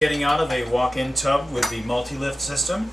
Getting out of a walk-in tub with the multi-lift system.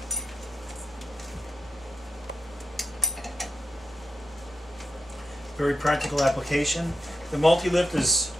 Very practical application. The multi-lift is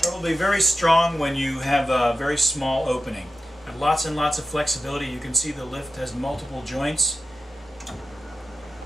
probably very strong when you have a very small opening. And lots and lots of flexibility. You can see the lift has multiple joints.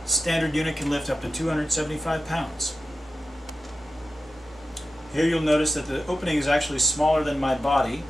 Standard unit can lift up to 275 pounds. Here you'll notice that the opening is actually smaller than my body.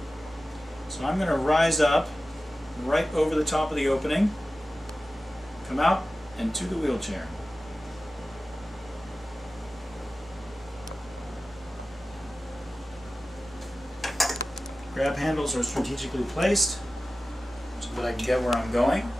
So I'm going to rise up right over the top of the opening, come out, and to the wheelchair. Grab handles are strategically placed so that I can get where I'm going.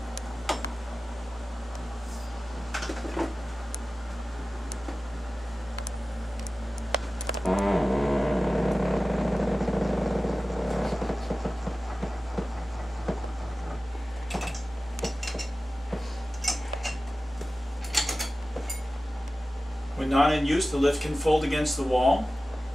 When not in use, the lift can fold against the wall.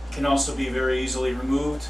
It can also be very easily removed.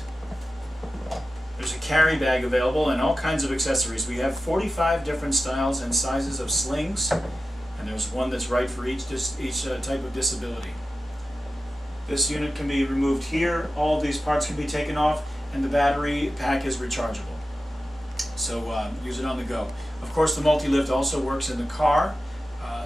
There's a carry bag available and all kinds of accessories. We have 45 different styles and sizes of slings, and there's one that's right for each, each uh, type of disability. This unit can be removed here, all these parts can be taken off, and the battery pack is rechargeable. So uh, use it on the go. Of course, the multi-lift also works in the car.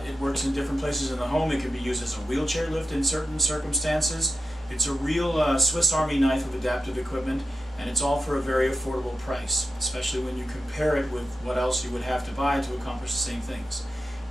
It works in different places in the home. It can be used as a wheelchair lift in certain circumstances. It's a real uh, Swiss Army knife of adaptive equipment, and it's all for a very affordable price, especially when you compare it with what else you would have to buy to accomplish the same things.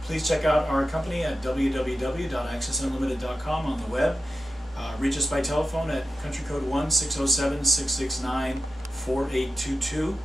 Please check out our company at www.accessunlimited.com on the web. Uh, reach us by telephone at country code 1-607-669-4822,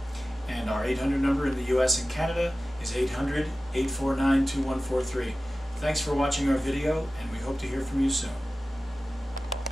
and our 800 number in the U.S. and Canada is 800-849-2143. Thanks for watching our video, and we hope to hear from you soon.